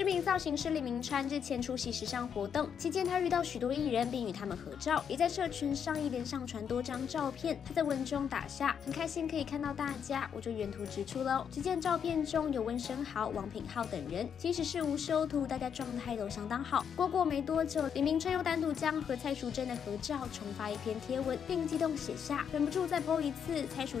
知名造型师李明川日前出席时尚活动期间，他遇到许多艺人，并与他们合照，也在社群上一连上传多张照片。他在文中打下：“很开心可以看到大家，我就原图直出喽。”只见照片中有温升豪、王品浩等人，即使是无修图，大家状态都相当好。过过没多久，李明川又单独将和蔡淑珍的合照重发一篇贴文，并激动写下：“忍不住再 po 一次，蔡淑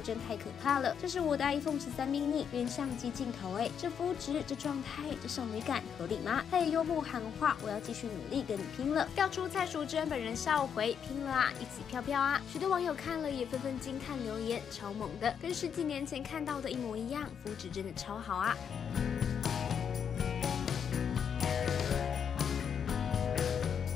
珍太可怕了，这是我的 iPhone 十三 mini 原相机镜头，哎，这肤质、这状态、这少女感合理吗？”他也幽默喊话：“我要继续努力跟你拼了。”调出蔡淑珍本人笑回：“拼了啊，一起飘飘啊！”许多网友看了也纷纷惊叹留言：“超猛的，跟十几年前看到的一模一样，肤质真的超好啊！”